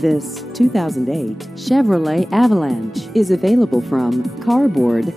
This 2008 Chevrolet Avalanche is available from Carboard.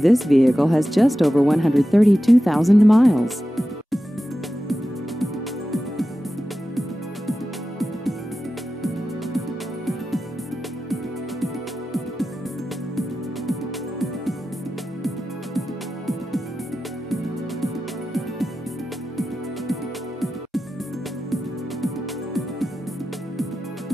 This vehicle has just over 132,000 miles.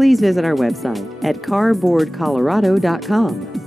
Please visit our website at carboardcolorado.com